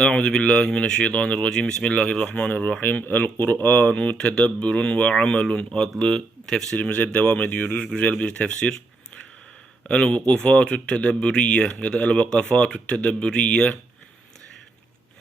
Euzu billahi mineşşeytanirracim. Bismillahirrahmanirrahim. El Kur'anu tedebburun ve amelun adlı tefsirimize devam ediyoruz. Güzel bir tefsir. El vukufatü tedebburiye ya da el vakafatü tedebburiye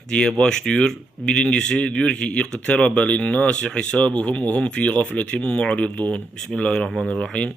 diye başlıyor. Birincisi diyor ki ikterabe linnâsi hisabuhum ve hum fi gafletin mu'ridun. Bismillahirrahmanirrahim.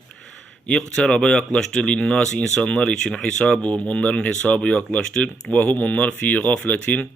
İkterabe yaklaştı linnâsi insanlar için hisabuhum onların hesabı yaklaştı. Ve hum onlar fi gafletin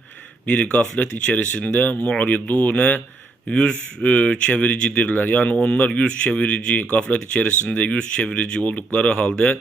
bir gaflet içerisinde mu'ridune yüz e, çeviricidirler. Yani onlar yüz çevirici gaflet içerisinde yüz çevirici oldukları halde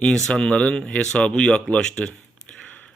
insanların hesabı yaklaştı.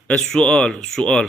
Es-sual, sual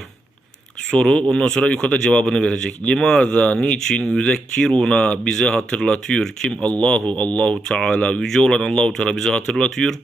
soru ondan sonra yukarıda cevabını verecek. Limaza niçin yüzekkiruna bize hatırlatıyor kim? Allahu Allahu Teala yüce olan Allahu Teala bize hatırlatıyor.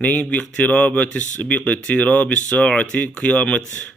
Neyi bi iktirabetis bi iktirabis saati kıyamet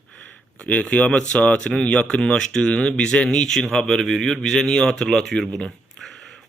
e, kıyamet saatinin yakınlaştığını bize niçin haber veriyor? Bize niye hatırlatıyor bunu?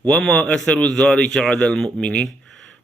Ve ma eseru zalike alel mu'mini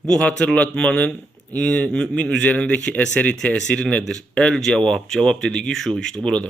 bu hatırlatmanın e, mümin üzerindeki eseri tesiri nedir? El cevap. Cevap dediği şu işte burada.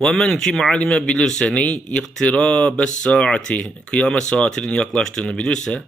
Ve men kim alime bilirse neyi? İktirabes saati. Kıyamet saatinin yaklaştığını bilirse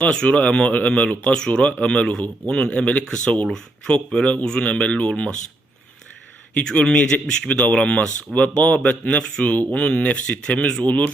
kasura eme- emelu kasura emeluhu. Onun emeli kısa olur. Çok böyle uzun emelli olmaz. Hiç ölmeyecekmiş gibi davranmaz. Ve dabet nefsuhu. Onun nefsi temiz olur.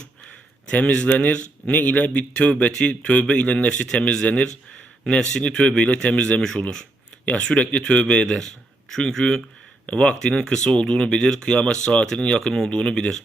Temizlenir. Ne ile? Bir tövbeti. Tövbe ile nefsi temizlenir. Nefsini tövbe ile temizlemiş olur. Ya sürekli tövbe eder. Çünkü vaktinin kısa olduğunu bilir. Kıyamet saatinin yakın olduğunu bilir.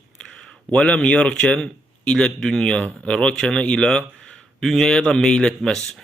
Velem yerken ile dünya. Rakene ila dünyaya da meyletmez.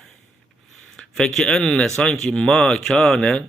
Feki enne sanki ma kane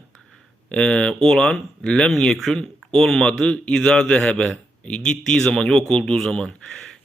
e, olan lem yekün olmadı izâ zehebe gittiği zaman yok olduğu zaman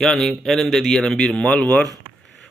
yani elinde diyelim bir mal var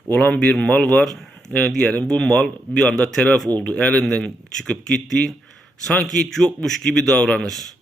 olan bir mal var e, diyelim bu mal bir anda telef oldu elinden çıkıp gitti sanki hiç yokmuş gibi davranır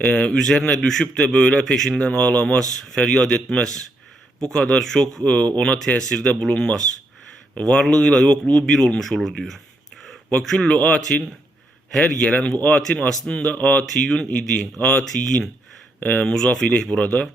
E, üzerine düşüp de böyle peşinden ağlamaz feryat etmez bu kadar çok e, ona tesirde bulunmaz varlığıyla yokluğu bir olmuş olur diyor ve küllü atin her gelen bu atin aslında atiyun idi. Atiyin e, muzaf ileyh burada.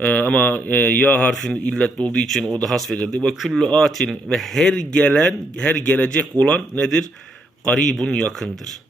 E, ama e, ya harfin illetli olduğu için o da hasfedildi. Ve küllü atin ve her gelen her gelecek olan nedir? Garibun yakındır.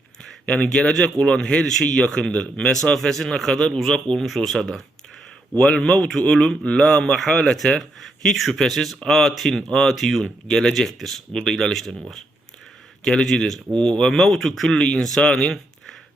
Yani gelecek olan her şey yakındır. Mesafesi ne kadar uzak olmuş olsa da. Vel mevtu ölüm la mahalete hiç şüphesiz atin atiyun gelecektir. Burada ilal işlemi var gelicidir. Ve mevtu külli insanin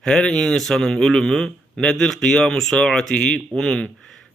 her insanın ölümü nedir? Kıyamu saatihi onun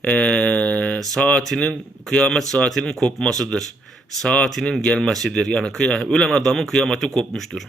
eee, saatinin kıyamet saatinin kopmasıdır. Saatinin gelmesidir. Yani ölen adamın kıyameti kopmuştur.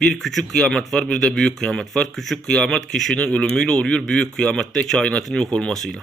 Bir küçük kıyamet var, bir de büyük kıyamet var. Küçük kıyamet kişinin ölümüyle oluyor, büyük kıyamette kainatın yok olmasıyla.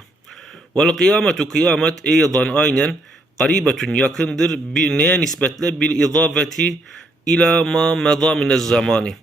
Vel kıyametu kıyamet eydan aynen garibetun yakındır bir neye nispetle bir izafeti ila ma minez zamani.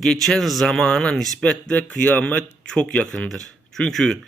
Geçen zamana nispetle kıyamet çok yakındır. Çünkü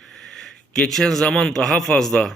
geçen zaman daha fazla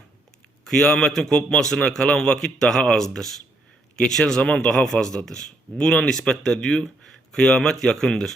kıyametin kopmasına kalan vakit daha azdır. Geçen zaman daha fazladır. Buna nispetle diyor kıyamet yakındır.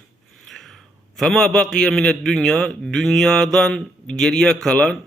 Fema bakiye mined dünya dünyadan geriye kalan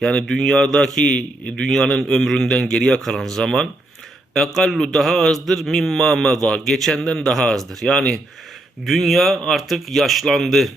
yani dünyadaki dünyanın ömründen geriye kalan zaman ekallu daha azdır mimma meza geçenden daha azdır. Yani dünya artık yaşlandı.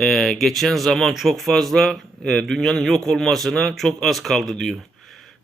Ee, geçen zaman çok fazla e, dünyanın yok olmasına çok az kaldı diyor.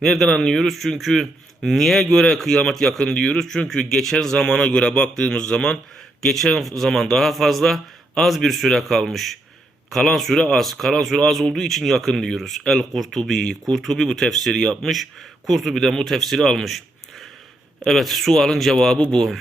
Nereden anlıyoruz? Çünkü niye göre kıyamet yakın diyoruz? Çünkü geçen zamana göre baktığımız zaman geçen zaman daha fazla az bir süre kalmış. Kalan süre az. Kalan süre az olduğu için yakın diyoruz. El Kurtubi. Kurtubi bu tefsiri yapmış. Kurtubi de bu tefsiri almış. Evet sualın cevabı bu.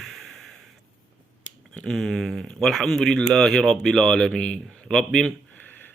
Hmm. Velhamdülillahi Rabbil alemin. Rabbim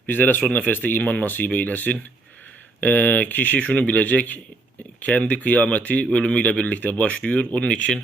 bizlere son nefeste iman nasip eylesin. Ee, kişi şunu bilecek. Kendi kıyameti ölümüyle birlikte başlıyor. Onun için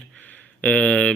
e,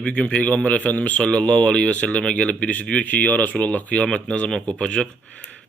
bir gün Peygamber Efendimiz sallallahu aleyhi ve selleme gelip birisi diyor ki Ya Resulallah kıyamet ne zaman kopacak?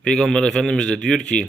Peygamber Efendimiz de diyor ki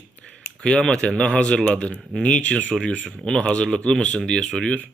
kıyamete ne hazırladın? Niçin soruyorsun? Ona hazırlıklı mısın diye soruyor.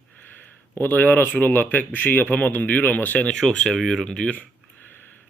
O da ya Resulallah pek bir şey yapamadım diyor ama seni çok seviyorum diyor.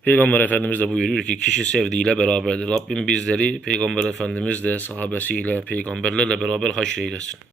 Peygamber Efendimiz de buyuruyor ki kişi sevdiğiyle beraberdir. Rabbim bizleri Peygamber Efendimizle, sahabesiyle, peygamberlerle beraber haşreylesin.